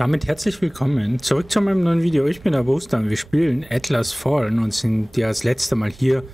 damit herzlich willkommen zurück zu meinem neuen Video. Ich bin der Booster und wir spielen Atlas Fallen und sind ja das letzte Mal hier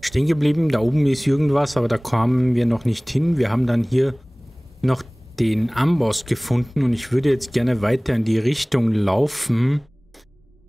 stehen geblieben. Da oben ist irgendwas, aber da kamen wir noch nicht hin. Wir haben dann hier noch den Amboss gefunden und ich würde jetzt gerne weiter in die Richtung laufen.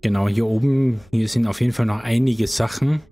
Genau, hier oben, hier sind auf jeden Fall noch einige Sachen.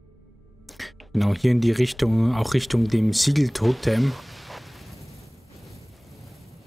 Genau, hier in die Richtung, auch Richtung dem Siegeltotem.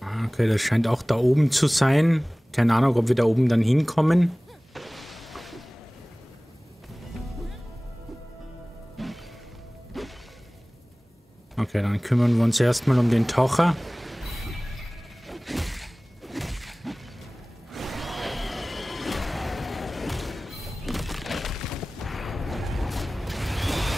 Ah, okay, das scheint auch da oben zu sein. Keine Ahnung, ob wir da oben dann hinkommen. Okay, dann kümmern wir uns erstmal um den Taucher.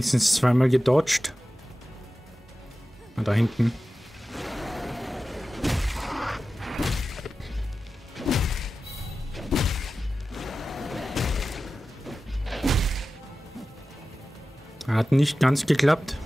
Wenigstens zweimal gedodged. Da hinten. Hat nicht ganz geklappt.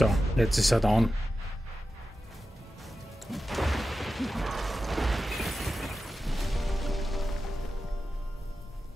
So, jetzt ist er down.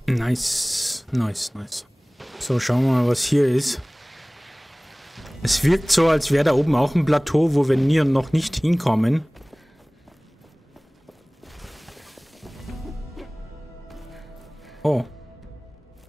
Nice, nice, nice. So, schauen wir mal, was hier ist. Es wirkt so, als wäre da oben auch ein Plateau, wo wir nie noch nicht hinkommen. Oh.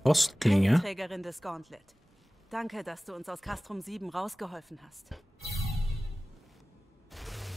Postklinge. Trägerin des Gauntlet. Danke, dass du uns aus Castrum 7 rausgeholfen hast.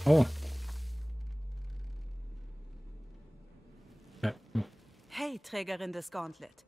Oh. Ja. Hey, Trägerin des Gauntlet.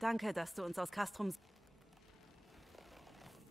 Danke, dass du uns aus Castrum...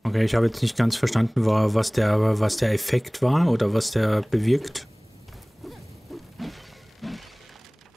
Okay, ich habe jetzt nicht ganz verstanden, was der, was der Effekt war oder was der bewirkt.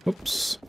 Ups.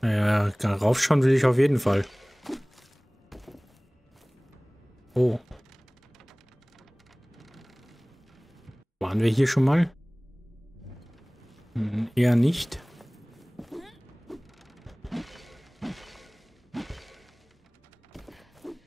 Naja, raufschauen will ich auf jeden Fall. Oh. Waren wir hier schon mal? Hm, eher nicht.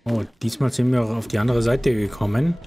Oh, diesmal sind wir auch auf die andere Seite gekommen.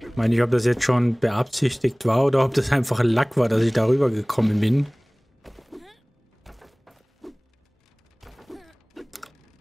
Ich meine nicht, ob das jetzt schon beabsichtigt war oder ob das einfach ein Lack war, dass ich darüber gekommen bin.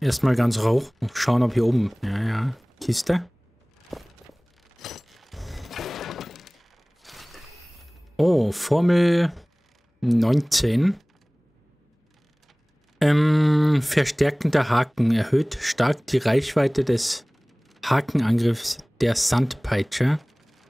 Erstmal ganz rauch. Schauen, ob hier oben. Ja, ja. Kiste. Oh, Formel 19. Ähm, verstärkender Haken erhöht stark die Reichweite des Hakenangriffs der Sandpeitsche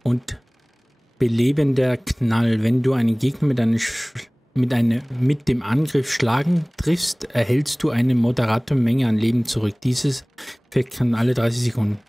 und belebender Knall. Wenn du einen Gegner mit einem mit, eine, mit dem Angriff schlagen triffst, erhältst du eine moderate Menge an Leben zurück. Dieses Effekt kann alle 30 Sekunden.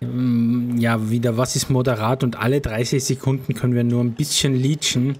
Ähm, ja, wieder, was ist moderat? Und alle 30 Sekunden können wir nur ein bisschen leechen.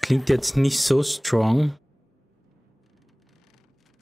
Klingt jetzt nicht so strong.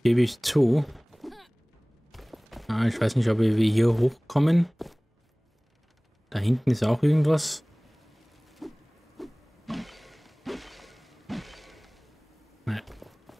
Gebe ich zu. Ah, ich weiß nicht, ob wir hier hochkommen. Da hinten ist auch irgendwas.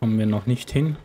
kommen wir noch nicht hin.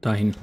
Dahin.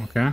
Okay.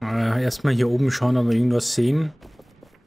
Äh, erstmal hier oben schauen, ob wir irgendwas sehen.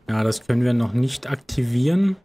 Ja, das können wir noch nicht aktivieren.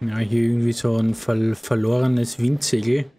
Ja, hier irgendwie so ein ver verlorenes Windsegel.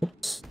Ups.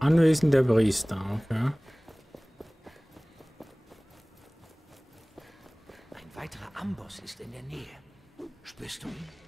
Anwesen der Priester, okay. Ein weiterer Amboss ist in der Nähe. Spürst du ihn?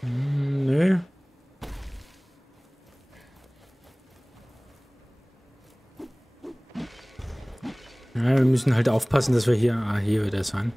Hm, nö. Ja, wir müssen halt aufpassen, dass wir hier... Ah, hier wird er sein.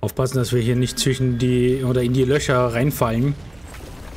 Aufpassen, dass wir hier nicht zwischen die... oder in die Löcher reinfallen.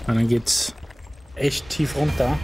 Und dann geht's echt tief runter.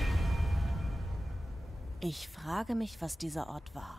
Ich frage mich, was dieser Ort war.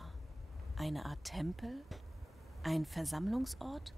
Eine Art Tempel? Ein Versammlungsort?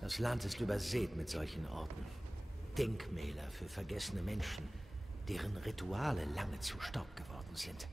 Das Land ist übersät mit solchen Orten. Denkmäler für vergessene Menschen, deren Rituale lange zu Staub geworden sind.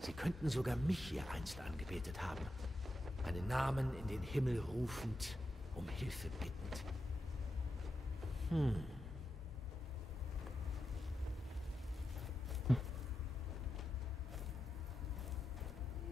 Sie könnten sogar mich hier einst angebetet haben. Meinen Namen in den Himmel rufend, um Hilfe bittend. Hm.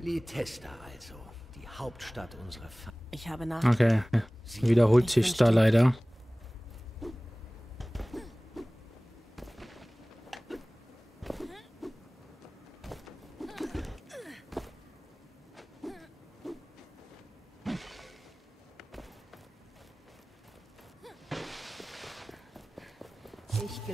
Litesta also, die Hauptstadt unserer Fa Ich habe nach. Okay, wiederholt sich da leider.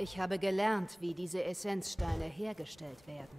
Ich habe gelernt, wie diese Essenzsteine hergestellt werden.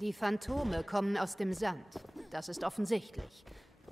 Die Phantome kommen aus dem Sand, das ist offensichtlich.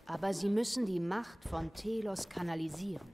Aber sie müssen die Macht von Telos kanalisieren.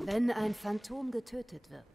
Wenn ein Phantom getötet wird,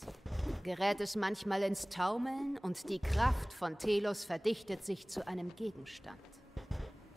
gerät es manchmal ins Taumeln und die Kraft von Telos verdichtet sich zu einem Gegenstand.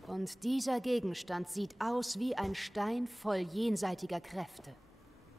Und dieser Gegenstand sieht aus wie ein Stein voll jenseitiger Kräfte.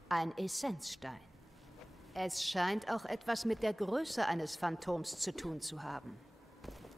Ein Essenzstein. Es scheint auch etwas mit der Größe eines Phantoms zu tun zu haben.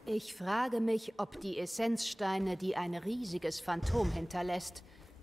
Ich frage mich, ob die Essenzsteine, die ein riesiges Phantom hinterlässt,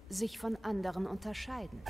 sich von anderen unterscheiden.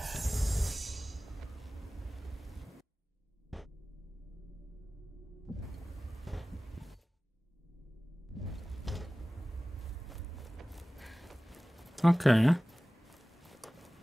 Okay.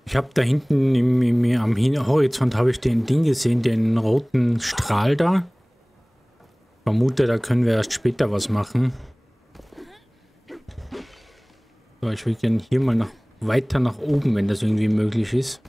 Ich habe da hinten im, im, am Horizont habe ich den Ding gesehen, den roten Strahl da. Vermute, da können wir erst später was machen. So, ich will gerne hier mal noch weiter nach oben, wenn das irgendwie möglich ist.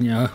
Ja.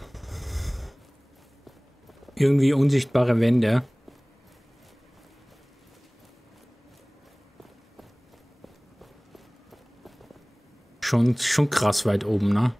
Irgendwie unsichtbare Wände. Schon, schon krass weit oben, ne?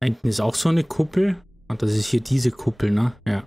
Da hinten ist auch so eine Kuppel. Und das ist hier diese Kuppel, ne? Ja.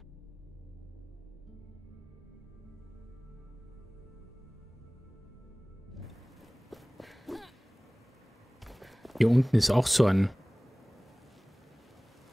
Hier unten ist auch so ein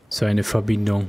so eine Verbindung.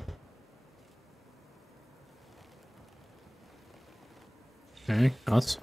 Okay, krass.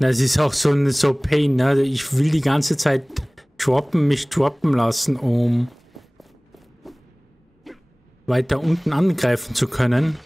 Das ist auch so ein so Pain, ne? Ich will die ganze Zeit droppen, mich droppen lassen, um weiter unten angreifen zu können.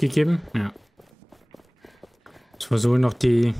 Aufgegeben? Ja. Jetzt versuche noch die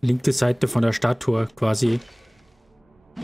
linke Seite von der Statue quasi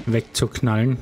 wegzuknallen.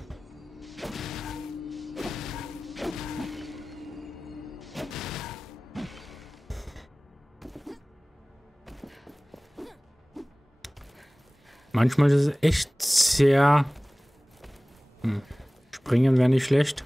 Manchmal ist es echt sehr... Hm. Springen wäre nicht schlecht.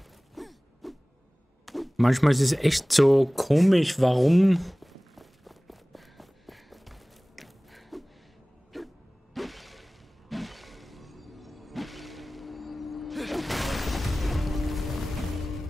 Manchmal ist es echt so komisch, warum...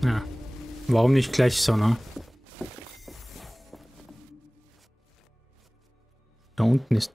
Ja. Warum nicht gleich so, ne? Da unten ist...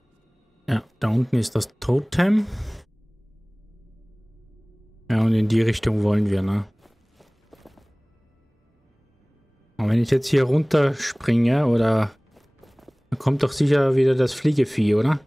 Ja, da unten ist das Totem. Ja, und in die Richtung wollen wir, ne? Wenn ich jetzt hier runterspringe, oder... Dann kommt doch sicher wieder das Fliegevieh, oder?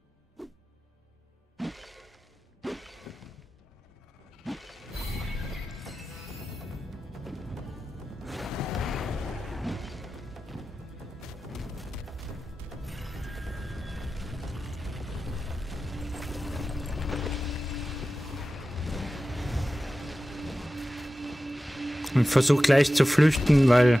Und versuch gleich zu flüchten, weil...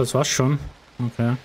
das war's schon. Okay.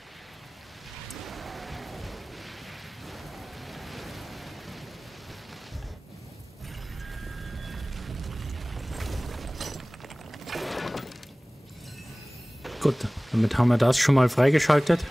Gut, damit haben wir das schon mal freigeschaltet.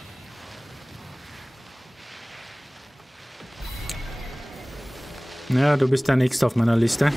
Ja, du bist der Nächste auf meiner Liste.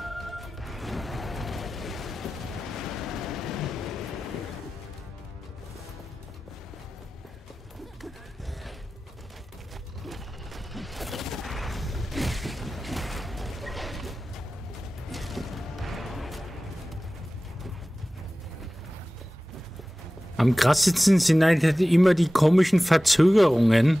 Am krassesten sind halt immer die komischen Verzögerungen.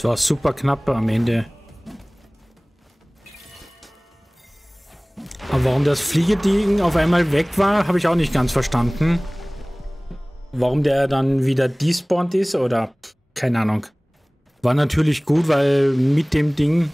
Es war super knapp am Ende. Aber warum das Fliegeding auf einmal weg war, habe ich auch nicht ganz verstanden. Warum der dann wieder despawned ist oder keine Ahnung. War natürlich gut, weil mit dem Ding,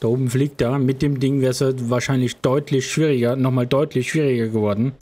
da oben fliegt er, mit dem Ding wäre es halt wahrscheinlich deutlich schwieriger, nochmal deutlich schwieriger geworden.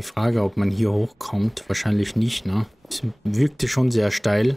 Die Frage, ob man hier hochkommt, wahrscheinlich nicht, ne? Es wirkte schon sehr steil.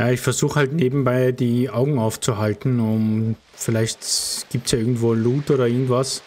Ja, ich versuche halt nebenbei die Augen aufzuhalten, um vielleicht gibt es ja irgendwo Loot oder irgendwas.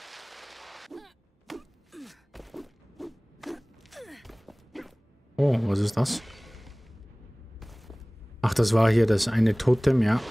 Oh, was ist das? Ach, das war hier das eine Totem, ja.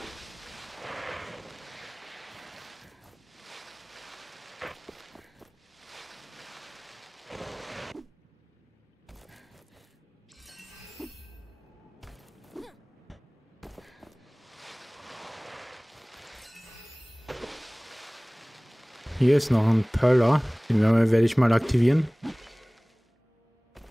Hier ist noch ein Perler. Den werde ich mal aktivieren.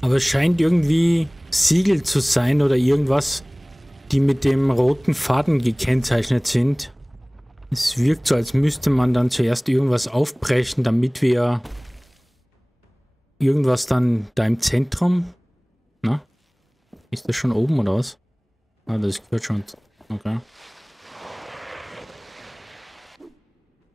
Aber es scheint irgendwie Siegel zu sein oder irgendwas, die mit dem roten Faden gekennzeichnet sind. Es wirkt so, als müsste man dann zuerst irgendwas aufbrechen, damit wir irgendwas dann da im Zentrum? Na? Ist das schon oben oder was? Ah, das gehört schon. Okay.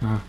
Ah.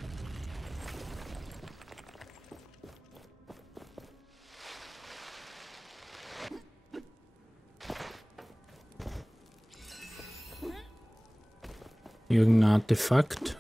Irgendein Artefakt.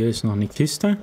Hier ist noch eine Kiste.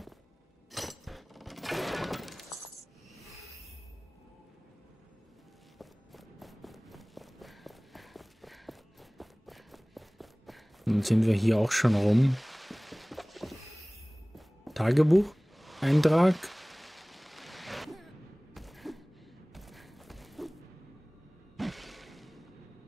Dann sind wir hier auch schon rum. Tagebuch, Eintrag.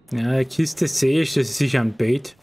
Ja, Kiste sehe ich, das ist sicher ein Bait.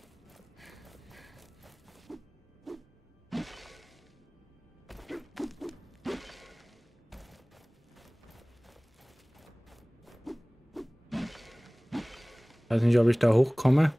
Weiß nicht, ob ich da hochkomme.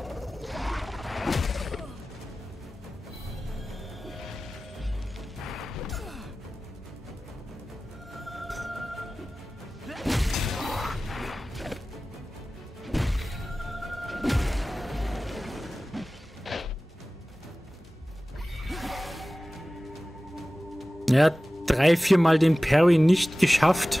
Drei, viermal den Parry nicht geschafft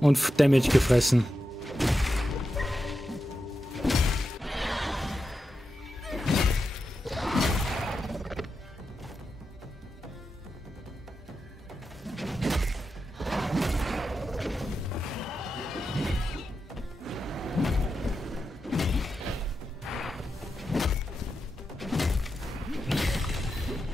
und Damage gefressen.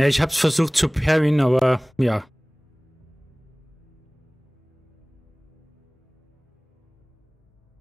Ja, ich habe es versucht zu parryen, aber ja.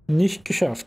Nicht geschafft.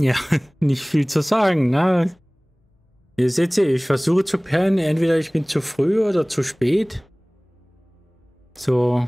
Ja, nicht viel zu sagen, ne? Ihr seht ihr, ich versuche zu perlen, entweder ich bin zu früh oder zu spät. So.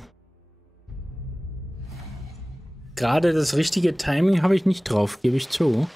Gerade das richtige Timing habe ich nicht drauf, gebe ich zu.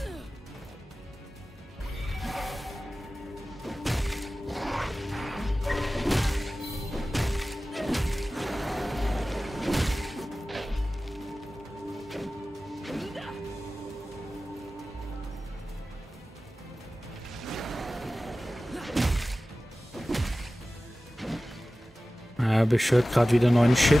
Ja, beschwört gerade wieder neuen Shit.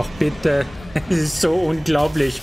Ach bitte, es ist so unglaublich.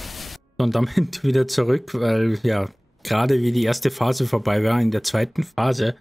Und damit wieder zurück, weil ja, gerade wie die erste Phase vorbei war, in der zweiten Phase,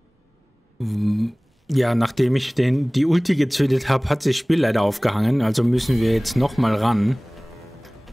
mm, ja, nachdem ich den, die Ulti gezündet habe, hat sich das Spiel leider aufgehangen. Also müssen wir jetzt nochmal ran.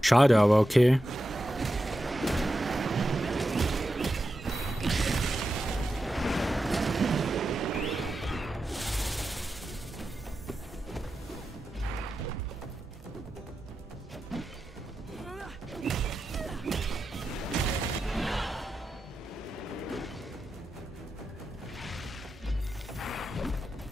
Schade, aber okay.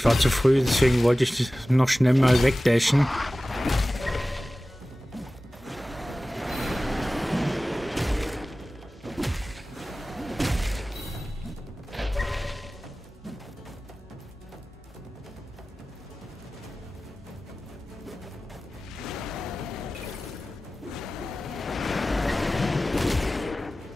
Ich war zu früh, deswegen wollte ich noch schnell mal wegdashen.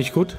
Nicht gut.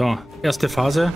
So, erste Phase.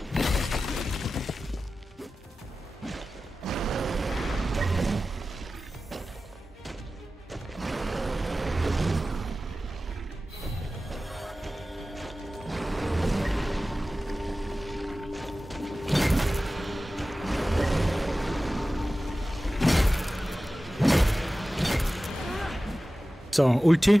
So, Ulti.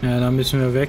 Ja, da müssen wir weg.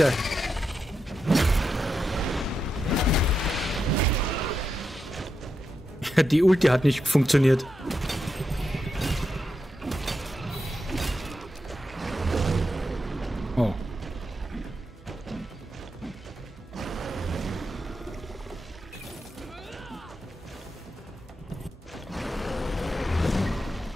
Bitte. Die Ulti hat nicht funktioniert.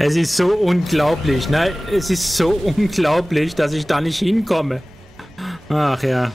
Es ist so unglaublich, ne? Es ist so unglaublich, dass ich da nicht hinkomme. Ach ja.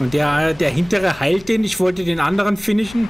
Und der, der hintere heilt den. Ich wollte den anderen finishen.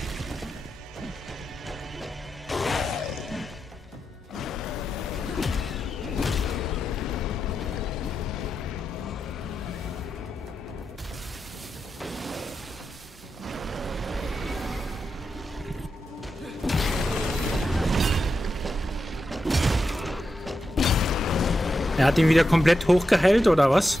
Hat ihn wieder komplett hochgeheilt, oder was?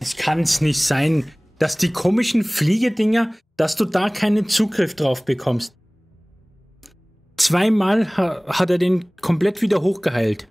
Es kann es nicht sein, dass die komischen Fliegedinger, dass du da keinen Zugriff drauf bekommst. Zweimal ha hat er den komplett wieder hochgeheilt.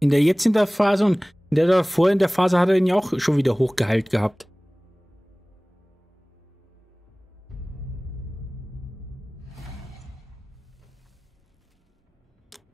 In der jetzt in der Phase und in der davor in der Phase hat er ihn ja auch schon wieder hochgeheilt gehabt.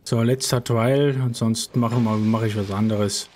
So, letzter Trial und sonst mache mach ich was anderes.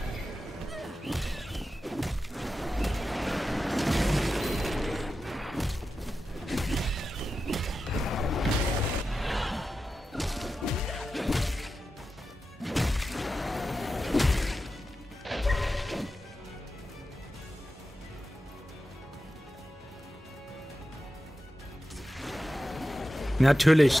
Natürlich.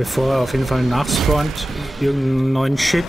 Bevor er auf jeden Fall nachspawnt, irgendeinen neuen Shit.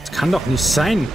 Das kann doch nicht sein.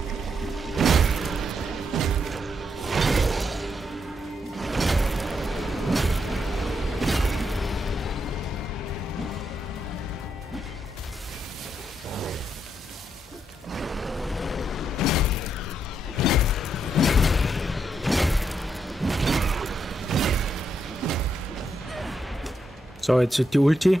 So, jetzt die Ulti.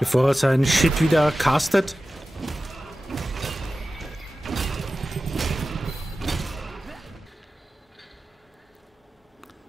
Bevor er seinen Shit wieder castet.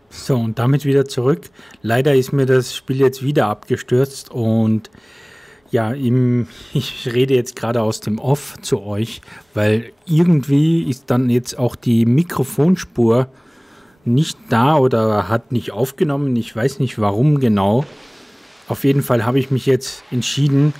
So, und damit wieder zurück. Leider ist mir das Spiel jetzt wieder abgestürzt und ja, im, ich rede jetzt gerade aus dem Off zu euch, weil irgendwie ist dann jetzt auch die Mikrofonspur nicht da oder hat nicht aufgenommen. Ich weiß nicht warum genau. Auf jeden Fall habe ich mich jetzt entschieden,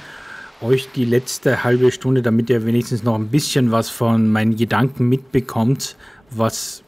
euch die letzte halbe Stunde, damit ihr wenigstens noch ein bisschen was von meinen Gedanken mitbekommt, was,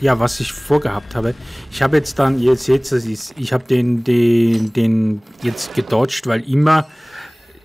ja, was ich vorgehabt habe. Ich habe jetzt dann, ihr seht es, ich habe den, den, den jetzt gedodged, weil immer,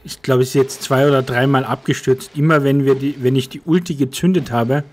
ich glaube, es ist jetzt zwei oder dreimal abgestürzt. Immer wenn wir die, wenn ich die Ulti gezündet habe,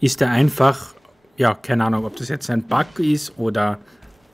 ist er einfach, ja, keine Ahnung, ob das jetzt ein Bug ist oder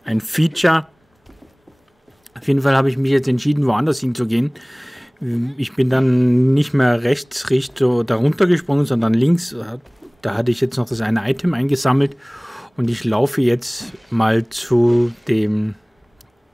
ein Feature auf jeden Fall habe ich mich jetzt entschieden, woanders hinzugehen. Ich bin dann nicht mehr rechts Richtung darunter gesprungen, sondern links. Da hatte ich jetzt noch das eine Item eingesammelt und ich laufe jetzt mal zu dem,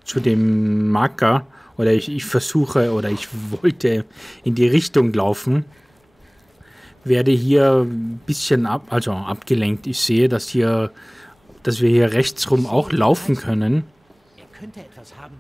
zu dem Marker oder ich, ich versuche oder ich wollte in die Richtung laufen. Werde hier ein bisschen ab, also abgelenkt. Ich sehe, dass hier, dass wir hier rechtsrum auch laufen können könnte etwas haben.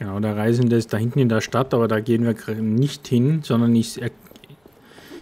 Genau, der Reisende ist da hinten in der Stadt, aber da gehen wir nicht hin, sondern ich,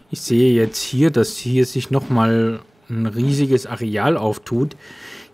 ich sehe jetzt hier, dass hier sich nochmal ein riesiges Areal auftut.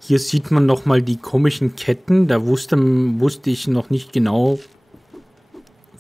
Hier sieht man nochmal die komischen Ketten. Da wusste, wusste ich noch nicht genau,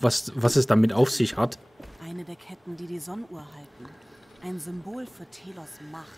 was, was es damit auf sich hat. Eine der Ketten, die die Sonnenuhr halten. Ein Symbol für Telos Macht.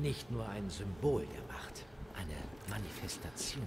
Nicht nur ein Symbol der Macht, eine Manifestation.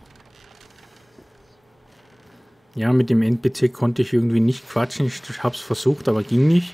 Ja, mit dem NPC konnte ich irgendwie nicht quatschen. Ich habe es versucht, aber ging nicht.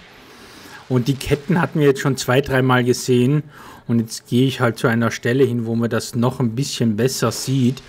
Und die Ketten hatten wir jetzt schon zwei, dreimal gesehen. Und jetzt gehe ich halt zu einer Stelle hin, wo man das noch ein bisschen besser sieht.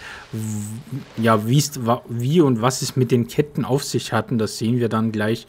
Ja, wie und was es mit den Ketten auf sich hatten, das sehen wir dann gleich,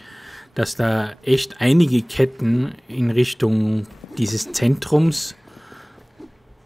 dass da echt einige Ketten in Richtung dieses Zentrums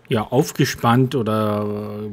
ja aufgespannt oder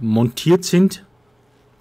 montiert sind.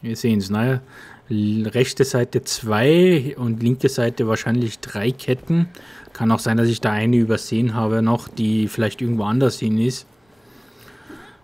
Wir sehen es, naja, rechte Seite zwei und linke Seite wahrscheinlich drei Ketten. Kann auch sein, dass ich da eine übersehen habe noch, die vielleicht irgendwo anders hin ist.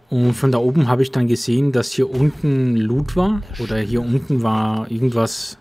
Und von da oben habe ich dann gesehen, dass hier unten Loot war. Oder hier unten war irgendwas.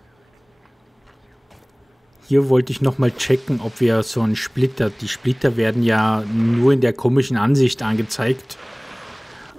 Hier wollte ich nochmal checken, ob wir so einen Splitter. Die Splitter werden ja nur in der komischen Ansicht angezeigt.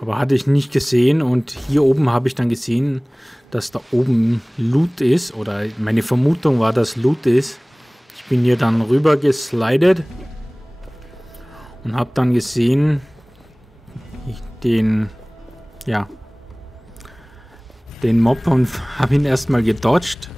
Aber hatte ich nicht gesehen. Und hier oben habe ich dann gesehen, dass da oben Loot ist. Oder meine Vermutung war, dass Loot ist. Ich bin hier dann rüber geslidet. Und habe dann gesehen, den, ja, den Mob und habe ihn erstmal gedodged.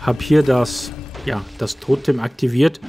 Habe hier das, ja, das Totem aktiviert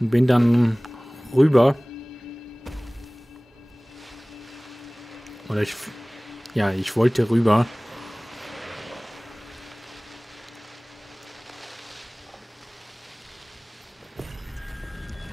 und bin dann rüber. Oder ich, ja, ich wollte rüber.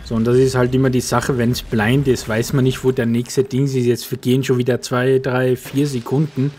So, und das ist halt immer die Sache, wenn es blind ist, weiß man nicht, wo der nächste Ding ist. Jetzt vergehen schon wieder zwei, drei, vier Sekunden,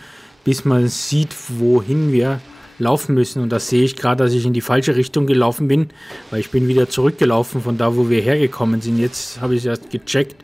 bis man sieht, wohin wir laufen müssen. Und da sehe ich gerade, dass ich in die falsche Richtung gelaufen bin, weil ich bin wieder zurückgelaufen von da, wo wir hergekommen sind. Jetzt habe ich erst gecheckt,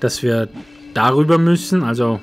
dass wir darüber müssen, also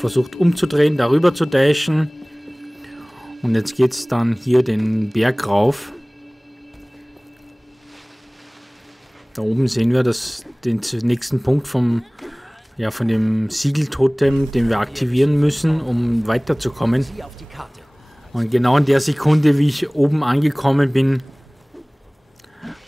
versucht umzudrehen, darüber zu dashen. Und jetzt geht es dann hier den Berg rauf. Da oben sehen wir das, den nächsten Punkt vom, ja, von dem Siegeltotem, den wir aktivieren müssen, um weiterzukommen. Und genau in der Sekunde, wie ich oben angekommen bin,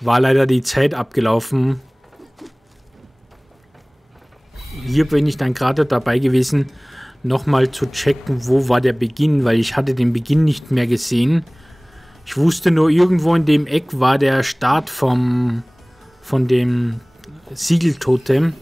war leider die Zeit abgelaufen. Hier bin ich dann gerade dabei gewesen, nochmal zu checken, wo war der Beginn, weil ich hatte den Beginn nicht mehr gesehen. Ich wusste nur, irgendwo in dem Eck war der Start vom, von dem Siegeltotem.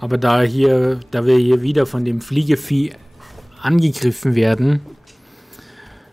Aber da hier, da wir hier wieder von dem Fliegevieh angegriffen werden,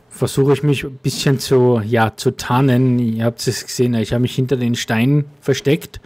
versuche ich mich ein bisschen zu, ja, zu tarnen. Ihr habt es gesehen, ich habe mich hinter den Steinen versteckt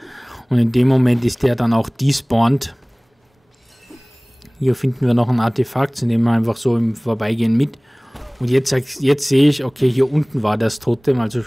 und in dem Moment ist der dann auch despawned. Hier finden wir noch ein Artefakt, zu nehmen wir einfach so im Vorbeigehen mit. Und jetzt, jetzt sehe ich, okay, hier unten war das Totem, also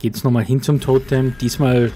geht es nochmal hin zum Totem. Diesmal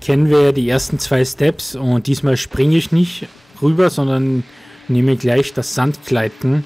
kennen wir ja die ersten zwei Steps und diesmal springe ich nicht rüber, sondern nehme gleich das Sandgleiten,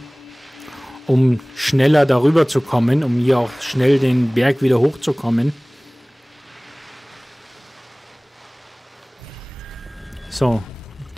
um schneller darüber zu kommen, um hier auch schnell den Berg wieder hochzukommen. So,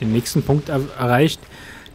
den nächsten Punkt er erreicht.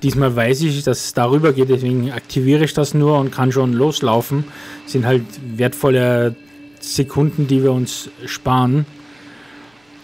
Diesmal weiß ich, dass es darüber geht, deswegen aktiviere ich das nur und kann schon loslaufen. Das sind halt wertvolle Sekunden, die wir uns sparen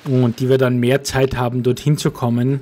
und die wir dann mehr Zeit haben, dorthin zu kommen.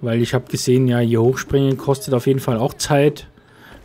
Weil ich habe gesehen, ja, hier hochspringen kostet auf jeden Fall auch Zeit.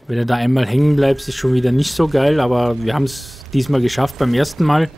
Wenn er da einmal hängen bleibt, ist schon wieder nicht so geil, aber wir haben es diesmal geschafft beim ersten Mal.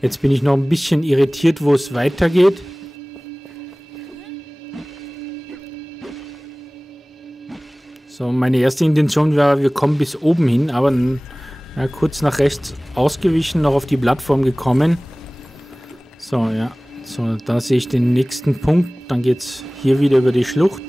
Jetzt bin ich noch ein bisschen irritiert, wo es weitergeht. So, meine erste Intention war, wir kommen bis oben hin, aber ja, kurz nach rechts ausgewichen, noch auf die Plattform gekommen. So, ja. So, da sehe ich den nächsten Punkt. Dann geht es hier wieder über die Schlucht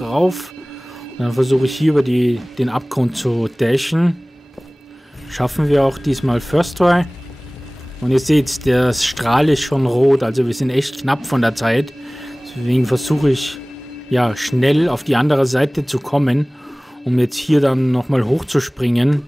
rauf. Und dann versuche ich hier über die, den Abgrund zu dashen. Schaffen wir auch diesmal First Try. Und ihr seht, der Strahl ist schon rot. Also wir sind echt knapp von der Zeit. Deswegen versuche ich ja schnell auf die andere Seite zu kommen, um jetzt hier dann nochmal hochzuspringen.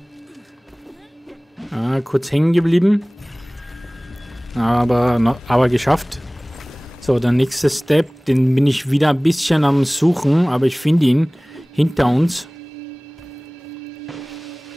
Ah, kurz hängen geblieben. Aber, aber geschafft. So, der nächste Step, den bin ich wieder ein bisschen am Suchen, aber ich finde ihn hinter uns.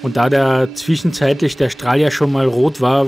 Und da der zwischenzeitlich der Strahl ja schon mal rot war,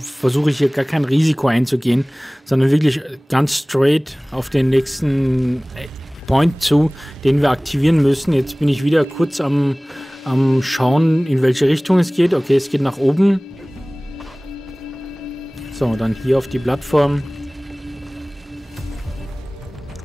versuche ich hier gar kein Risiko einzugehen, sondern wirklich ganz straight auf den nächsten Point zu, den wir aktivieren müssen. Jetzt bin ich wieder kurz am, am Schauen, in welche Richtung es geht. Okay, es geht nach oben. So, dann hier auf die Plattform.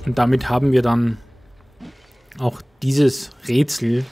Und damit haben wir dann auch dieses Rätsel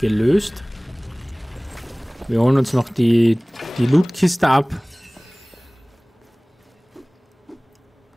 gelöst. Wir holen uns noch die, die Lootkiste ab.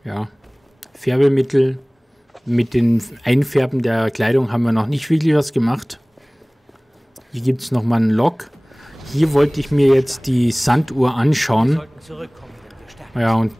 Ja, Färbemittel. Mit den Einfärben der Kleidung haben wir noch nicht wirklich was gemacht. Hier gibt es nochmal einen Log. Hier wollte ich mir jetzt die Sanduhr anschauen. Ja, und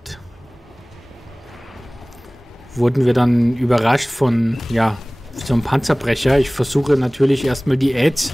wurden wir dann überrascht von, ja, so einem Panzerbrecher. Ich versuche natürlich erstmal die Ads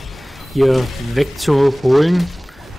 hier wegzuholen.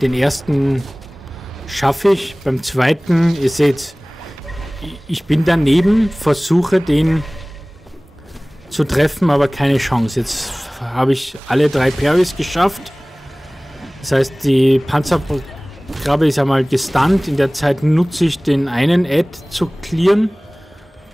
Den ersten schaffe ich. Beim zweiten, ihr seht, ich bin daneben, versuche den zu treffen, aber keine Chance. Jetzt habe ich alle drei Parries geschafft. Das heißt, die Panzerkrabbe ist einmal gestunt. In der Zeit nutze ich den einen Ad zu clearen.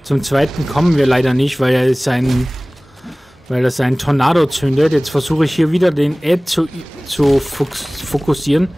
Zum zweiten kommen wir leider nicht, weil er sein weil er seinen Tornado zündet. Jetzt versuche ich hier wieder den Ad zu, zu fokussieren.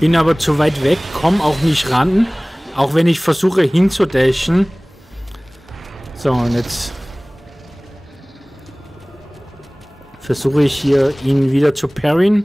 Bin aber zu weit weg, komme auch nicht ran. Auch wenn ich versuche hinzudashen. So, und jetzt versuche ich hier ihn wieder zu parryen.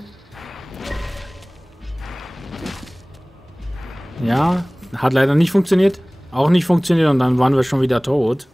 Ja, hat leider nicht funktioniert auch nicht funktioniert und dann waren wir schon wieder tot.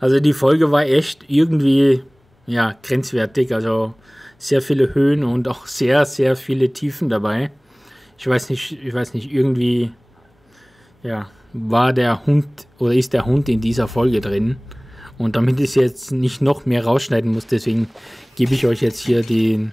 Also die Folge war echt irgendwie ja, grenzwertig, also sehr viele Höhen und auch sehr, sehr viele Tiefen dabei. Ich weiß nicht, ich weiß nicht, irgendwie ja, war der Hund oder ist der Hund in dieser Folge drin. Und damit ich jetzt nicht noch mehr rausschneiden muss, deswegen gebe ich euch jetzt hier den,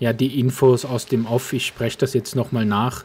ja, die Infos aus dem Off. Ich spreche das jetzt nochmal nach.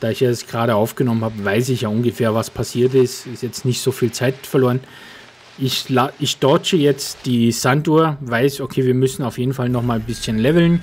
Da ich es gerade aufgenommen habe, weiß ich ja ungefähr, was passiert ist. Ist jetzt nicht so viel Zeit verloren. Ich, ich dodge jetzt die Sanduhr, weiß, okay, wir müssen auf jeden Fall noch mal ein bisschen leveln.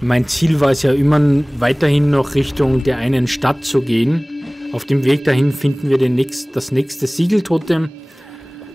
Mein Ziel war es ja immer weiterhin noch Richtung der einen Stadt zu gehen. Auf dem Weg dahin finden wir nächst, das nächste Siegeltotem.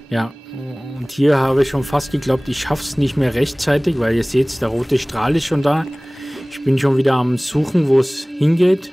Ja, und hier habe ich schon fast geglaubt, ich schaffe es nicht mehr rechtzeitig, weil ihr seht, der rote Strahl ist schon da. Ich bin schon wieder am Suchen, wo es hingeht.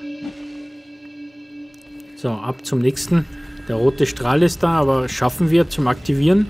So, ab zum nächsten. Der rote Strahl ist da, aber schaffen wir zum Aktivieren.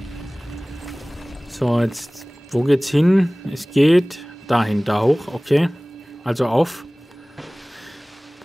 So, jetzt, wo geht's hin? Es geht dahin, da hoch, okay. Also auf.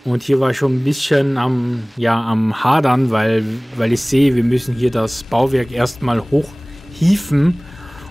Und hier war ich schon ein bisschen am, ja, am Hadern, weil, weil ich sehe, wir müssen hier das Bauwerk erstmal hochhieven.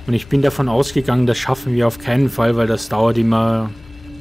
Und ich bin davon ausgegangen, das schaffen wir auf keinen Fall, weil das dauert immer,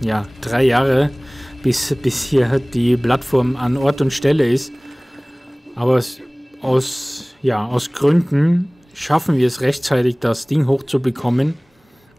ja, drei Jahre, bis, bis hier die Plattform an Ort und Stelle ist. Aber aus, ja, aus Gründen schaffen wir es rechtzeitig, das Ding hochzubekommen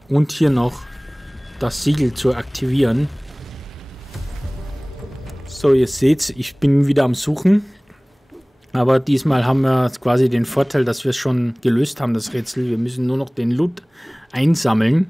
und hier noch das Siegel zu aktivieren. So, ihr seht, ich bin wieder am Suchen. Aber diesmal haben wir quasi den Vorteil, dass wir es schon gelöst haben, das Rätsel. Wir müssen nur noch den Loot einsammeln.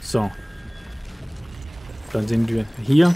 So, dann sind wir hier.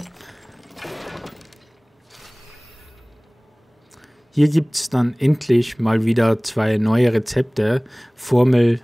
Hier gibt es dann endlich mal wieder zwei neue Rezepte. Formel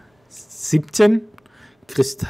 17, Christ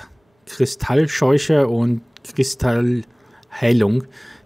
Kristallscheuche und Kristallheilung.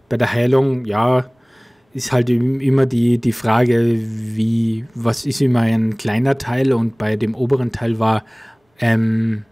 Bei der Heilung, ja, ist halt immer die, die Frage, wie, was ist immer ein kleiner Teil und bei dem oberen Teil war ähm,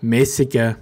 mäßige,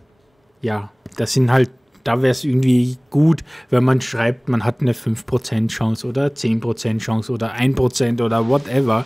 ja, das sind halt, da wäre es irgendwie gut, wenn man schreibt, man hat eine 5% Chance oder 10% Chance oder 1% oder whatever.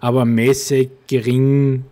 Aber mäßig gering,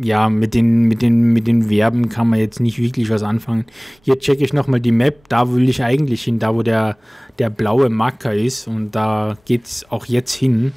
ja, mit den, mit, den, mit den Verben kann man jetzt nicht wirklich was anfangen. Hier checke ich nochmal die Map, da will ich eigentlich hin, da wo der, der blaue Marker ist. Und da geht es auch jetzt hin.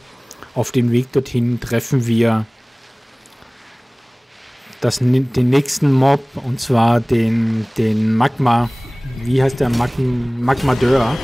Auf dem Weg dorthin treffen wir das, den nächsten Mob und zwar den, den Magma wie heißt der Mag Magmadeur?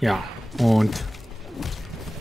Ja, und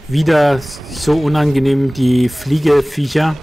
wieder so unangenehm die Fliegeviecher.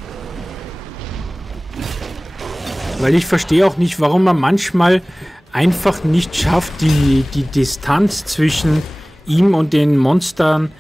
Weil ich verstehe auch nicht, warum man manchmal einfach nicht schafft, die, die Distanz zwischen ihm und den Monstern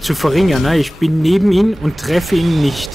zu verringern. Ne? Ich bin neben ihm und treffe ihn nicht.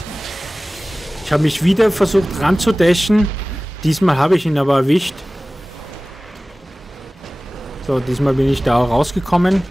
Ich habe mich wieder versucht ranzudashen. Diesmal habe ich ihn aber erwischt. So, diesmal bin ich da auch rausgekommen.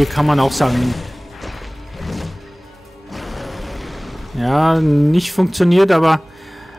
Hier kann man auch sagen, ja, nicht funktioniert, aber,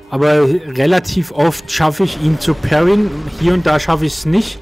aber relativ oft schaffe ich ihn zu parryen. Hier und da schaffe ich es nicht.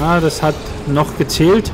Ja, das hat noch gezählt.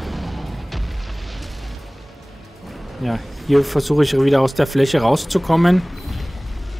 Ja, hier versuche ich wieder aus der Fläche rauszukommen.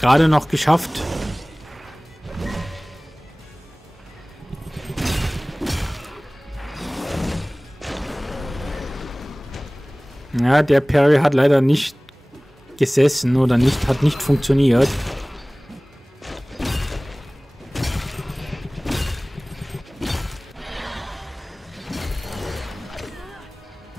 Gerade noch geschafft. Ja, der Parry hat leider nicht gesessen oder nicht hat nicht funktioniert.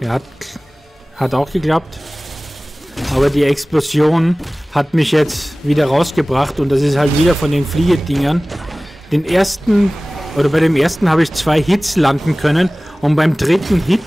Ja, hat, hat auch geklappt. Aber die Explosion hat mich jetzt wieder rausgebracht und das ist halt wieder von den Fliegedingern. Den ersten, oder bei dem ersten habe ich zwei Hits landen können und beim dritten Hit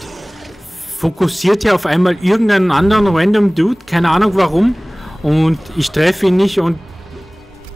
fokussiert ja auf einmal irgendeinen anderen random Dude, keine Ahnung warum. Und ich treffe ihn nicht und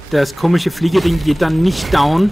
das komische Fliegeding geht dann nicht down.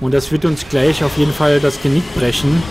Und das wird uns gleich auf jeden Fall das Genick brechen.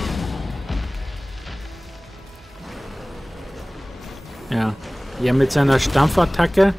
Ja. Ja, mit seiner Stampfattacke.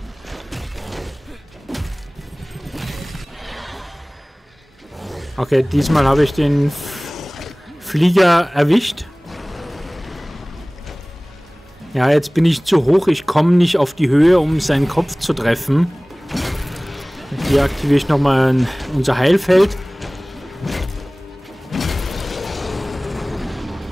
Okay, diesmal habe ich den Flieger erwischt. Ja, jetzt bin ich zu hoch. Ich komme nicht auf die Höhe, um seinen Kopf zu treffen. Hier aktiviere ich nochmal unser Heilfeld.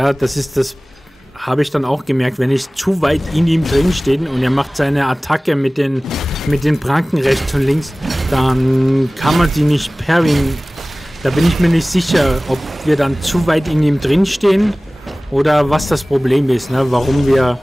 Ja, das ist das habe ich dann auch gemerkt, wenn ich zu weit in ihm drin stehe und er macht seine Attacke mit den, mit den Pranken rechts und links, dann kann man sie nicht parryen. Da bin ich mir nicht sicher, ob wir dann zu weit in ihm drin stehen oder was das Problem ist, ne? warum wir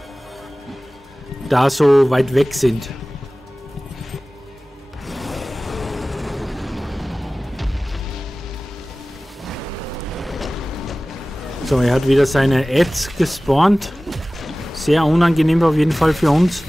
da so weit weg sind. So, er hat wieder seine Ads gespawnt. Sehr unangenehm auf jeden Fall für uns.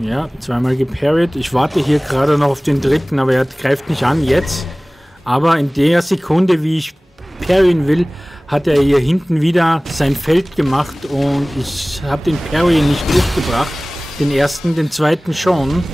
Ja, zweimal geparried. Ich warte hier gerade noch auf den dritten, aber er greift nicht an jetzt. Aber in der Sekunde, wie ich parryen will, hat er hier hinten wieder sein Feld gemacht und ich habe den Parry nicht durchgebracht. Den ersten, den zweiten schon.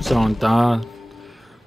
So, und da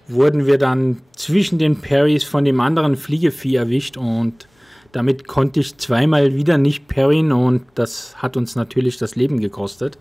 wurden wir dann zwischen den Parries von dem anderen Fliegevieh erwischt und damit konnte ich zweimal wieder nicht parryen und das hat uns natürlich das Leben gekostet.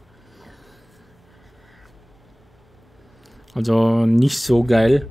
Also nicht so geil.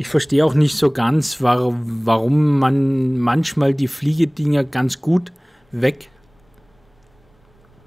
Ich verstehe auch nicht so ganz, war, warum man manchmal die Fliegedinger ganz gut weg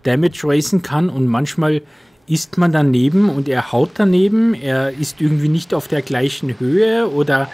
Damage racen kann und manchmal ist man daneben und er haut daneben, er ist irgendwie nicht auf der gleichen Höhe oder,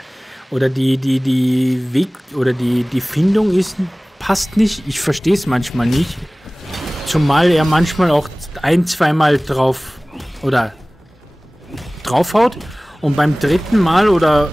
oder die, die, die Weg oder die, die Findung ist, passt nicht. Ich verstehe es manchmal nicht. Zumal er manchmal auch ein, zweimal drauf oder draufhaut und beim dritten Mal oder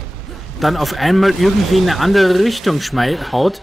dann auf einmal irgendwie in eine andere Richtung haut.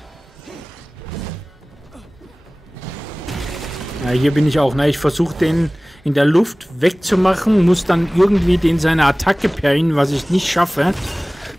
Ja, hier bin ich auch. Ne? Ich versuche den in der Luft wegzumachen, muss dann irgendwie den seine Attacke parryen, was ich nicht schaffe.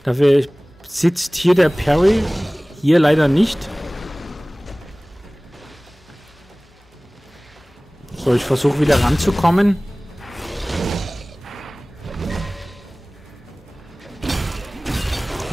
Dafür sitzt hier der Parry. Hier leider nicht. So, ich versuche wieder ranzukommen.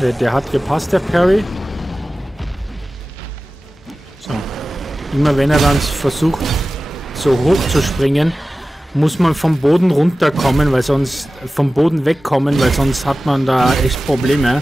Der, hat gepasst, der Parry. So. Immer wenn er dann versucht, so hoch zu springen, muss man vom Boden runterkommen, weil sonst vom Boden wegkommen, weil sonst hat man da echt Probleme.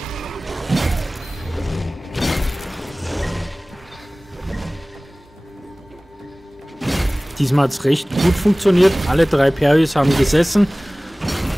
Diesmal hat es recht gut funktioniert. Alle drei Parrys haben gesessen.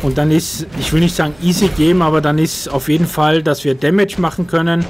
Und dann ist, ich will nicht sagen easy game, aber dann ist auf jeden Fall, dass wir Damage machen können.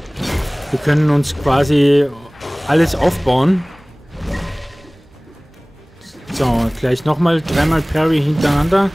Wir können uns quasi alles aufbauen. So, gleich nochmal dreimal Parry hintereinander.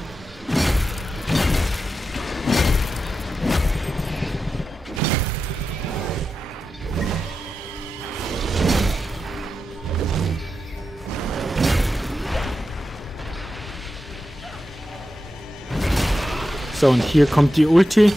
So, und hier kommt die Ulti.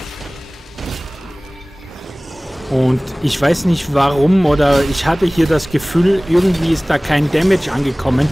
Und ich weiß nicht warum oder ich hatte hier das Gefühl, irgendwie ist da kein Damage angekommen.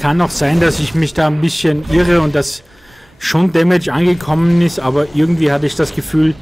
Kann auch sein, dass ich mich da ein bisschen irre und dass schon Damage angekommen ist, aber irgendwie hatte ich das Gefühl,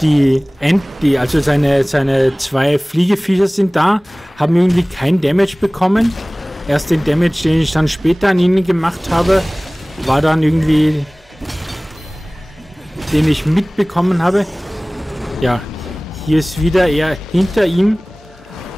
die End, die, also seine, seine zwei Fliegeviecher sind da, haben irgendwie kein Damage bekommen. Erst den Damage, den ich dann später an ihnen gemacht habe, war dann irgendwie den ich mitbekommen habe. Ja, hier ist wieder er hinter ihm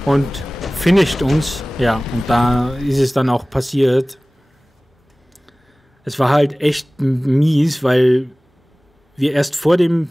und finisht uns. Ja, und da ist es dann auch passiert. Es war halt echt mies, weil wir erst vor dem,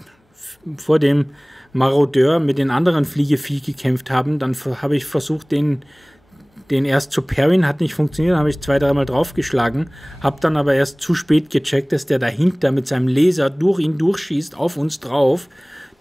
vor dem Marodeur mit den anderen Fliegevieh gekämpft haben. Dann habe ich versucht, den den erst zu parryen, hat nicht funktioniert, habe ich zwei, dreimal draufgeschlagen, habe dann aber erst zu spät gecheckt, dass der dahinter mit seinem Laser durch ihn durchschießt, auf uns drauf.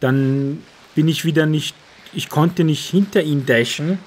Dann bin ich wieder nicht, ich konnte nicht hinter ihm dashen.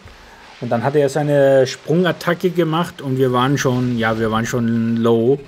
Und dann hat er seine Sprungattacke gemacht und wir waren schon, ja, wir waren schon low.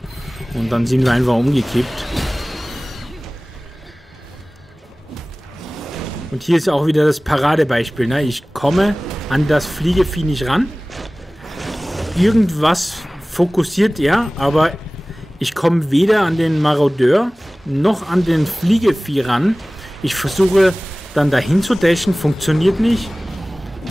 Und dann sind wir einfach umgekippt. Und hier ist auch wieder das Paradebeispiel. Ne? Ich komme an das Fliegevieh nicht ran irgendwas fokussiert er, aber ich komme weder an den Marodeur noch an den Fliegevieh ran. Ich versuche dann dahin zu dashen, funktioniert nicht.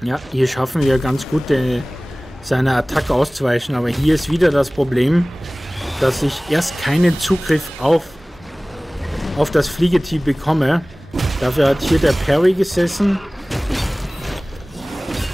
Ja, hier schaffen wir ganz gut äh, seine Attacke auszuweichen, aber hier ist wieder das Problem, dass ich erst keinen Zugriff auf, auf das Fliegetier bekomme. Dafür hat hier der Parry gesessen.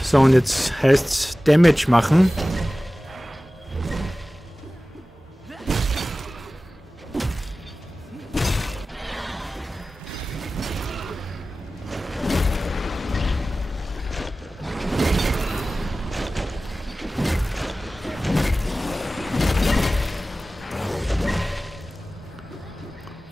So, und jetzt heißt es Damage machen.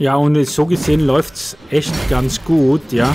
Ja, und so gesehen läuft es echt ganz gut, ja.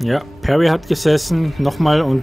Ja, Perry hat gesessen, nochmal und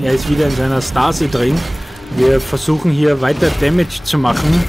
er ist wieder in seiner Stasi drin. Wir versuchen hier weiter Damage zu machen.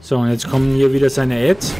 So, und jetzt kommen hier wieder seine Ads.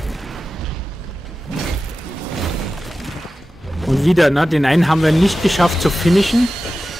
Wieder, ne, den einen haben wir nicht geschafft zu finishen.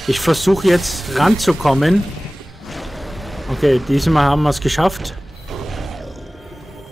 Ich versuche jetzt ranzukommen. Okay, diesmal haben wir es geschafft.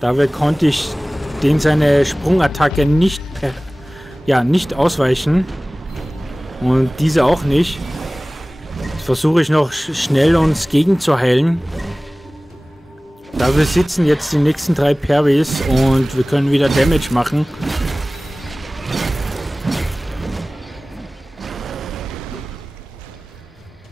Dabei konnte ich den seine Sprungattacke nicht, ja, nicht ausweichen. Und diese auch nicht. Jetzt versuche ich noch schnell uns gegenzuheilen. Dafür sitzen jetzt die nächsten drei Parries und wir können wieder Damage machen.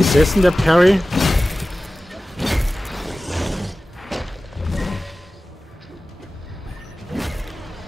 Gesessen, der Perry.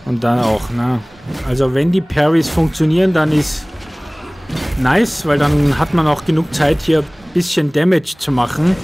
Und dann auch, ne? Also wenn die Parries funktionieren, dann ist nice, weil dann hat man auch genug Zeit hier ein bisschen Damage zu machen.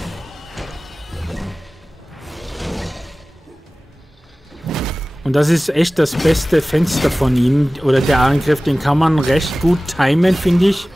Und das ist echt das beste Fenster von ihm. Oder der Angriff, den kann man recht gut timen, finde ich.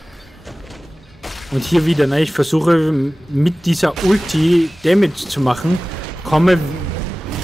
Und hier wieder, ne, ich versuche mit dieser Ulti Damage zu machen. Komme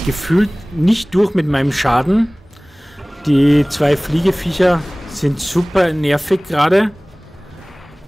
gefühlt nicht durch mit meinem Schaden. Die zwei Fliegeviecher sind super nervig gerade.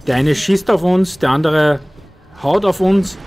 Der eine schießt auf uns, der andere haut auf uns.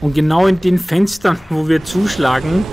Und genau in den Fenstern, wo wir zuschlagen,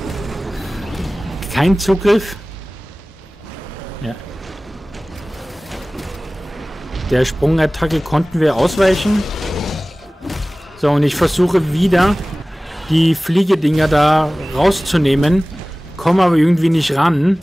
kein Zugriff. Der Sprungattacke konnten wir ausweichen. So, und ich versuche wieder die Fliegedinger da rauszunehmen. Komme aber irgendwie nicht ran.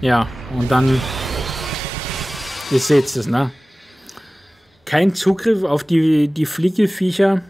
Ja, und dann... Ihr seht es, ne? Kein Zugriff auf die, die Fliegeviecher.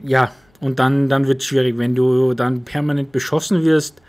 Ja, und dann, dann wird es schwierig, wenn du dann permanent beschossen wirst.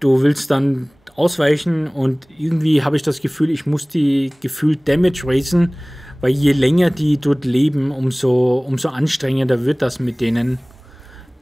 Du willst dann ausweichen und irgendwie habe ich das Gefühl, ich muss die gefühlt Damage raisen, weil je länger die dort leben, umso, umso anstrengender wird das mit denen,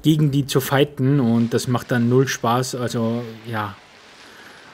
gegen die zu fighten und das macht dann null Spaß. Also ja.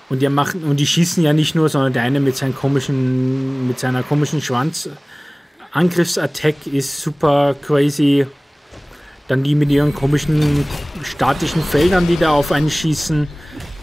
Und die machen und die schießen ja nicht nur, sondern der eine mit seinem komischen, mit seiner komischen Schwanz. Angriffsattack ist super crazy. Dann die mit ihren komischen statischen Feldern, die da auf einen schießen.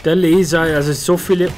Der Laser, also so viele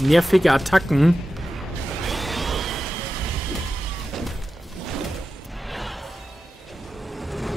nervige Attacken.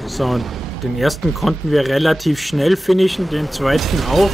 So, den ersten konnten wir relativ schnell finishen, den zweiten auch.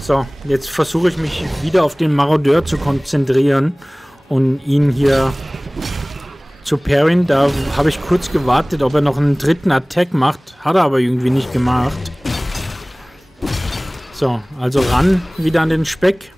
So, jetzt versuche ich mich wieder auf den Marodeur zu konzentrieren und ihn hier zu Perrin. Da habe ich kurz gewartet, ob er noch einen dritten Attack macht. Hat er aber irgendwie nicht gemacht. So, also ran wieder an den Speck.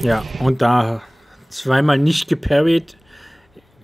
Ja, und da zweimal nicht geparried.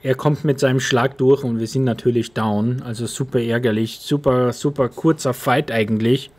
Er kommt mit seinem Schlag durch und wir sind natürlich down. Also super ärgerlich. Super, super kurzer Fight eigentlich.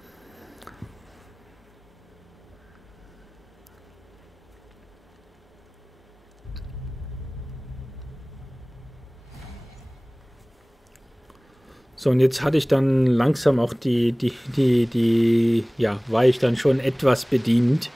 So, und jetzt hatte ich dann langsam auch die, die, die, die, ja, war ich dann schon etwas bedient,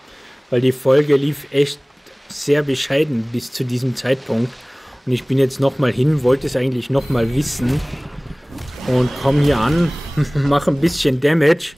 weil die Folge lief echt sehr bescheiden bis zu diesem Zeitpunkt. Und ich bin jetzt nochmal hin, wollte es eigentlich nochmal wissen und komme hier an, mache ein bisschen Damage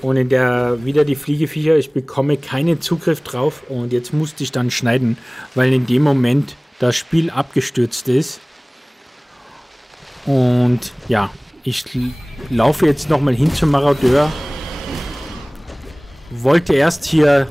und in der wieder die Fliegeviecher, ich bekomme keinen Zugriff drauf und jetzt musste ich dann schneiden, weil in dem Moment das Spiel abgestürzt ist. Und ja, ich laufe jetzt nochmal hin zum Marodeur. Wollte erst hier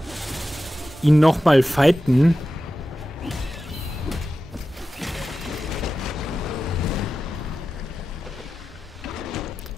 ihn nochmal fighten.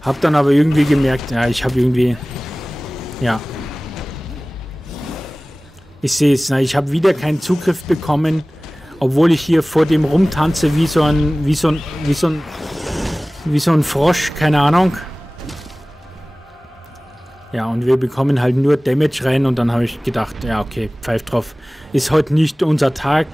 Hab dann aber irgendwie gemerkt, ja, ich habe irgendwie, ja. Ich sehe es, ich habe wieder keinen Zugriff bekommen, obwohl ich hier vor dem rumtanze wie so ein, wie so ein, wie so ein wie so ein Frosch, keine Ahnung. Ja, und wir bekommen halt nur Damage rein und dann habe ich gedacht, ja, okay, pfeif drauf. Ist heute nicht unser Tag.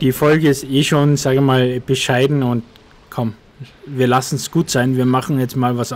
Die Folge ist eh schon, sage mal, bescheiden und komm, wir lassen es gut sein. Wir machen jetzt mal was,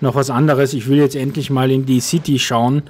noch was anderes. Ich will jetzt endlich mal in die City schauen,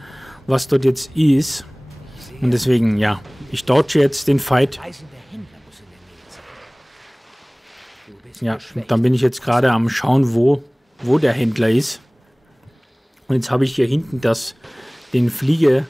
was dort jetzt ist. Und deswegen, ja, ich dodge jetzt den Fight. Ja, dann bin ich jetzt gerade am Schauen, wo, wo der Händler ist. Und jetzt habe ich hier hinten das, den Fliege,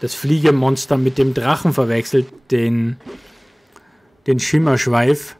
das Fliegemonster mit dem Drachen verwechselt, den, den Schimmerschweif.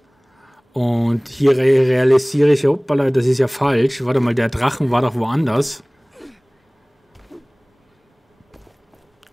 Und hier realisiere ich, hoppala, das ist ja falsch. Warte mal, der Drachen war doch woanders.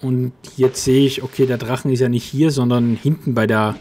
Und jetzt sehe ich, okay, der Drachen ist ja nicht hier, sondern hinten bei der,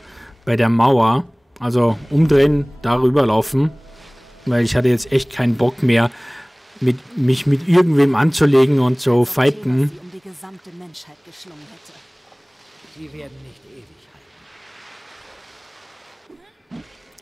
bei der Mauer. Also umdrehen, darüber laufen, weil ich hatte jetzt echt keinen Bock mehr, mit, mich mit irgendwem anzulegen und so fighten.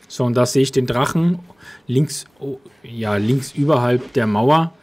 So, und da sehe ich den Drachen links, oh, ja, links überhalb der Mauer.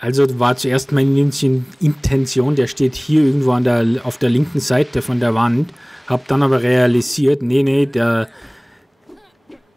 also war zuerst meine Intention, der steht hier irgendwo an der, auf der linken Seite von der Wand. Hab dann aber realisiert, nee, nee, der,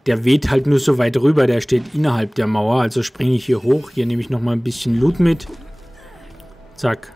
der weht halt nur so weit rüber, der steht innerhalb der Mauer. Also springe ich hier hoch. Hier nehme ich nochmal ein bisschen Loot mit. Zack.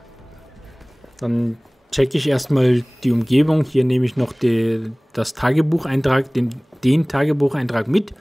Dann checke ich erstmal die Umgebung. Hier nehme ich noch die, das Tagebucheintrag, den, den Tagebucheintrag mit.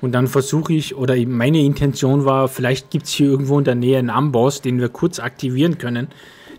Und dann versuche ich, oder meine Intention war, vielleicht gibt es hier irgendwo in der Nähe einen Amboss, den wir kurz aktivieren können,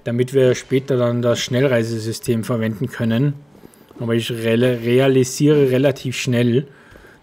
damit wir später dann das Schnellreisesystem verwenden können. Aber ich realisiere relativ schnell,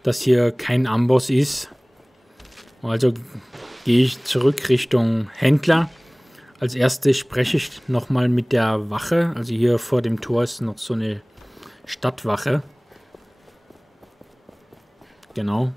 dass hier kein Amboss ist. Also gehe ich zurück Richtung Händler. Als erstes spreche ich nochmal mit der Wache. Also hier vor dem Tor ist noch so eine Stadtwache. Genau.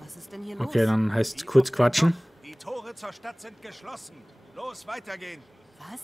Was ist denn hier los? Okay, dann heißt es kurz quatschen. Die Tore zur Stadt sind geschlossen. Los, weitergehen. Was?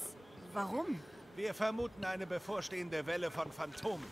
Warum? Wir vermuten eine bevorstehende Welle von Phantomen.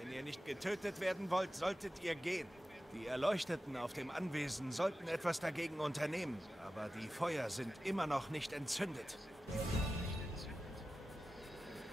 Wenn ihr nicht getötet werden wollt, solltet ihr gehen. Die Erleuchteten auf dem Anwesen sollten etwas dagegen unternehmen, aber die Feuer sind immer noch nicht entzündet.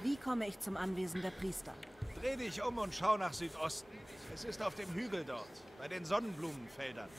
Wie komme ich zum Anwesen der Priester? Dreh dich um und schau nach Südosten. Es ist auf dem Hügel dort, bei den Sonnenblumenfeldern.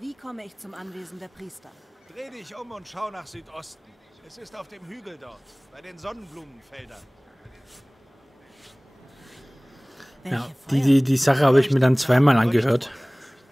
Wie komme ich zum Anwesen der Priester? Dreh dich um und schau nach Südosten. Es ist auf dem Hügel dort, bei den Sonnenblumenfeldern. Ja, die, die, die Sache habe ich mir dann zweimal angehört.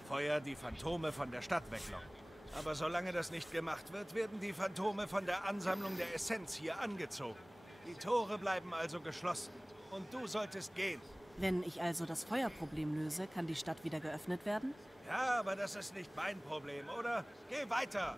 Feuer die Phantome von der Stadt weglocken. Aber solange das nicht gemacht wird, werden die Phantome von der Ansammlung der Essenz hier angezogen. Die Tore bleiben also geschlossen. Und du solltest gehen. Wenn ich also das Feuerproblem löse, kann die Stadt wieder geöffnet werden? Ja, aber das ist nicht mein Problem, oder? Geh weiter!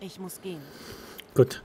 Ich muss gehen. Gut.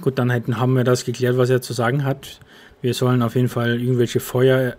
Gut, dann hätten, haben wir das geklärt, was er zu sagen hat. Wir sollen auf jeden Fall irgendwelche Feuer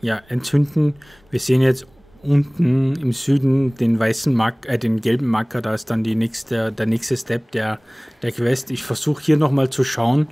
ja, entzünden. Wir sehen jetzt unten im Süden den weißen Mark äh, den gelben Marker, da ist dann die nächste, der nächste Step der, der Quest. Ich versuche hier nochmal zu schauen,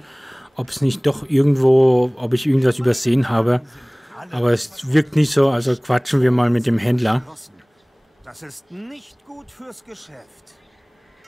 ob es nicht doch irgendwo, ob ich irgendwas übersehen habe. Aber es wirkt nicht so, also quatschen wir mal mit dem Händler. Das ist nicht gut fürs Geschäft.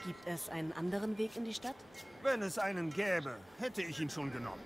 Gibt es einen anderen Weg in die Stadt? Wenn es einen gäbe, hätte ich ihn schon genommen.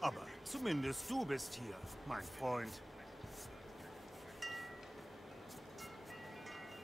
Aber zumindest du bist hier, mein Freund.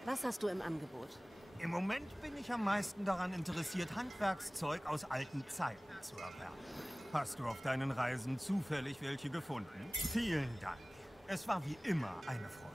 Was hast du im Angebot? Im Moment bin ich am meisten daran interessiert, Handwerkszeug aus alten Zeiten zu erwerben. Hast du auf deinen Reisen zufällig welche gefunden? Vielen Dank. Es war wie immer eine Freude.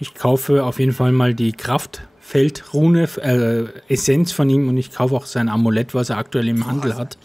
Ich kaufe auf jeden Fall mal die Kraftfeldrune, äh, Essenz von ihm und ich kaufe auch sein Amulett, was er aktuell im Handel hat.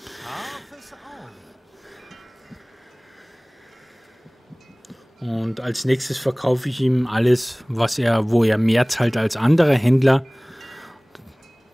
Und als nächstes verkaufe ich ihm alles, was er, wo er mehr zahlt als andere Händler.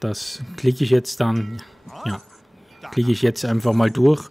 Das klicke ich jetzt dann, ja, klicke ich jetzt einfach mal durch.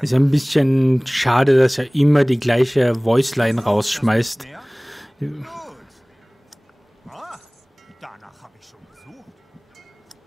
Ist ein bisschen schade, dass er immer die gleiche Voiceline rausschmeißt. Ah, danach habe ich schon gesucht.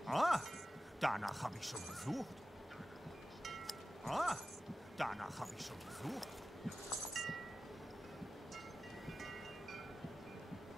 Ah, danach habe ich schon gesucht. Ah, danach habe ich schon gesucht.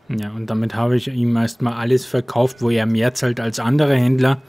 Ja, und damit habe ich ihm erstmal alles verkauft, wo er mehr zahlt als andere Händler.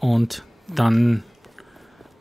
Und dann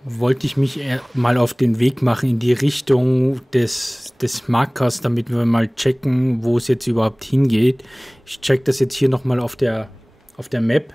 wollte ich mich mal auf den Weg machen in die Richtung des, des Markers, damit wir mal checken, wo es jetzt überhaupt hingeht. Ich check das jetzt hier nochmal auf der, auf der Map.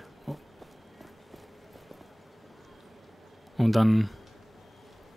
Und dann,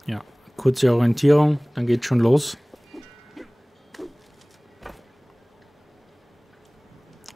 ja, kurze Orientierung, dann geht schon los.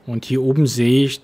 Und hier oben sehe ich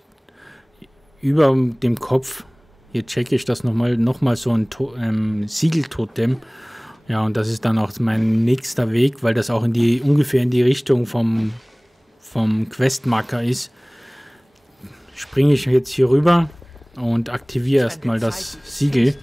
über dem Kopf, hier checke ich das nochmal, nochmal so ein to ähm, Siegeltotem. Ja, und das ist dann auch mein nächster Weg, weil das auch in die ungefähr in die Richtung vom, vom Questmarker ist. Springe ich jetzt hier rüber und aktiviere erstmal das Siegel.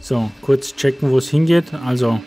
So, kurz checken, wo es hingeht. Also,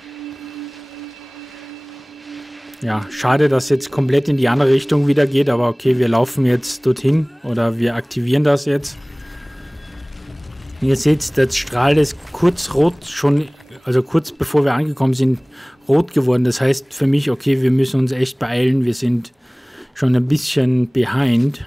ja, schade, dass jetzt komplett in die andere Richtung wieder geht, aber okay, wir laufen jetzt dorthin oder wir aktivieren das jetzt. Ihr seht, das Strahl ist kurz rot, schon, also kurz bevor wir angekommen sind, rot geworden. Das heißt für mich, okay, wir müssen uns echt beeilen. Wir sind schon ein bisschen behind.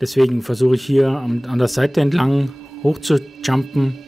Deswegen versuche ich hier an, der Seite entlang hoch zu jumpen.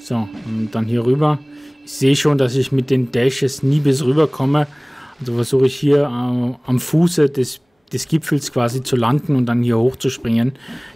So, und dann hier rüber. Ich sehe schon, dass ich mit den Dashes nie bis rüber komme. Also versuche ich hier äh, am Fuße des, des Gipfels quasi zu landen und dann hier hoch zu springen.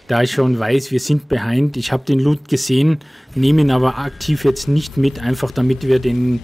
Da ich schon weiß, wir sind behind. Ich habe den Loot gesehen, nehme ihn aber aktiv jetzt nicht mit, einfach damit wir den,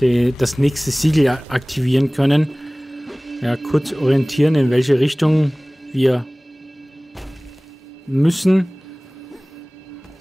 de, das nächste Siegel aktivieren können. Ja, kurz orientieren, in welche Richtung wir müssen.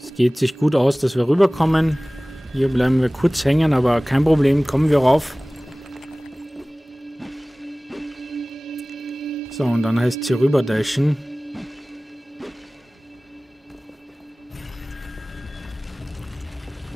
Es geht sich gut aus, dass wir rüberkommen. Hier bleiben wir kurz hängen, aber kein Problem, kommen wir rauf. So, und dann heißt es hier rüber dashen.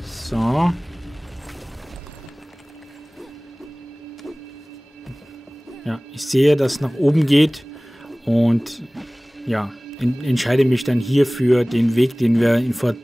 So. Ja, ich sehe, dass nach oben geht und ja, entscheide mich dann hier für den Weg, den wir in vor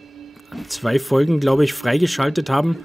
zwei Folgen, glaube ich, freigeschaltet haben,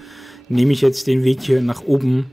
nehme ich jetzt den Weg hier nach oben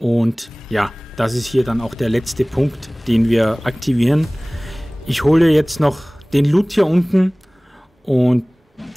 und ja, das ist hier dann auch der letzte Punkt, den wir aktivieren. Ich hole jetzt noch den Loot hier unten und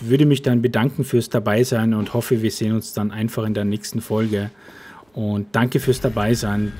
würde mich dann bedanken fürs Dabeisein und hoffe, wir sehen uns dann einfach in der nächsten Folge. Und danke fürs Dabeisein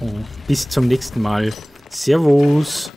und bis zum nächsten Mal. Servus!